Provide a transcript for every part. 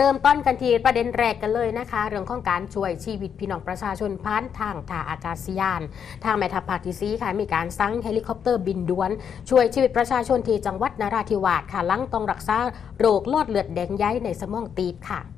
เริ่มต้นกันทีประเด็นแรกกันเลยนะคะ เรื่องของการช่วยชีวิตพี่น้องประชาชนผ่านทางท่าอากาศยาน ทางแม่ทัพภาคที่สีค่ะมีการสั่งเฮลิคอปเตอร์บินด่วน ช่วยชีวิตประชาชนที่จังหวัดนราธิวาสค่ะลังต้องรักษาโรคลอดเลือดแดงย้ายในสมองตีบค่ะ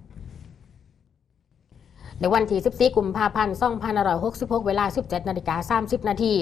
ในวันที่14กุมภาพันธ์2566 เวลา 17นาฬิกา30 นาที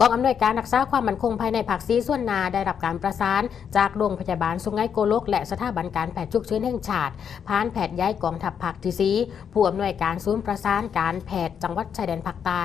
กองอำนวยการรักษาความมั่นคงภายในภาคซีส่วนนาได้รับการประสาน จากโรงพยาบาลสุไหงโกลก และสถาบันการแพทย์ฉุกเฉินแห่งชาติผ่านแพทย์ย้ายกองทัพภาคที่สีผู้อำนวยการศูนย์ประสานการแพทย์จังหวัดชายแดนภาคใต้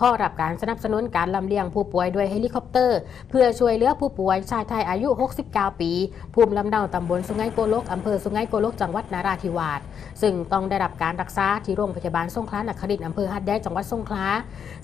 ข้อรับการสนับสนุนการลำเลียงผู้ป่วยด้วยเฮลิคอปเตอร์ เพื่อช่วยเหลือผู้ป่วยชายไทยอายุ 69 ปี ภูมิลำเนาตำบลสุไหงโกลกอำเภอสุไหงโกลกจังหวัดนราธิวาสซึ่งต้องได้รับการรักษาที่โรงพยาบาลบาลสงขลานครินทร์อำเภอหัดใหญ่จังหวัดสงขลา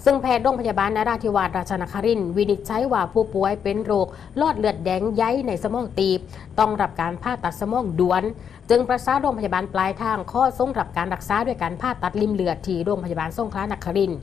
ซึ่งแพทย์โรงพยาบาลนราธิวาสราชนครินทร์วินิจฉัยว่าผู้ป่วยเป็นโรคลอดเลือดแดงใยในสมองตีบ ต้องรับการผ่าตัดสมองด่วน จึงประสานโรงพยาบาลปลายทางข้อส่งรับการรักษาด้วยการผ่าตัดริมเลือดที่โรงพยาบาลสงขลานครินทร์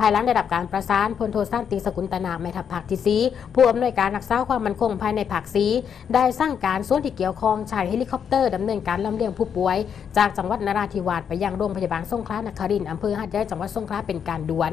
ภายหลังได้รับการประสานพลโทสั้นติสกุลตนาแม่ทัพภาคที่สีผู้อำนวยการรักษาความมั่นคงภายในภาคสีได้สั่งการส่วนที่เกี่ยวข้องใช้เฮลิคอปเตอร์ดำเนินการลำเลียงผู้ป่วย จากจังหวัดนราธิวาสไปยังโรงพยาบาลสงขลานครินทร์อำเภอหัดใหญ่จังหวัดสงขลาเป็นการด่วน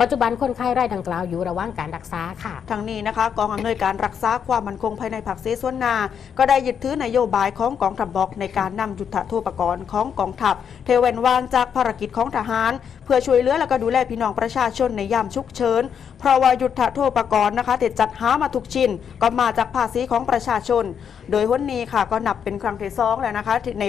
ปัจจุบันคนไข้รายดังกล่าวอยู่ระหว่างการรักษาค่ะทั้งนี้นะคะกองอำนวยการรักษาความมั่นคงภายในผักซีส่วนนา ก็ได้ยึดถือนโยบายของกองทัพบกในการนำยุทธโทปกรณ์ของกองทัพเทเวนวางจากภารกิจของทหาร พื่อช่วยเหลือและก็ดูแลพี่น้องประชาชนในยามฉุกเฉินเพราะว่ายุทธโทปกรณ์นะคะเด็ดจัดหามาทุกชิ้นก็มาจากภาษีของประชาชน โดยวันนี้ค่ะก็นับเป็นครั้งที่สองแล้วนะคะที่ใน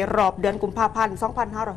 รอบเดือนกุมภาพันธ์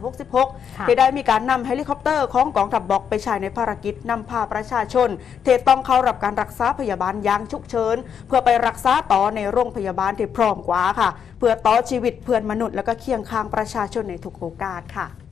2566ค่ะที่ได้มีการนำเฮลิคอปเตอร์ของกองทัพบกไปใช้ในภารกิจนำพาประชาชนที่ต้องเข้ารับการรักษาพยาบาลอย่างฉุกเฉินเพื่อไปรักษาต่อในโรงพยาบาลที่พร้อมกว่าค่ะ เพื่อต่อชีวิตเพื่อนมนุษย์ และก็เคียงข้างประชาชนในทุกโอกาสค่ะ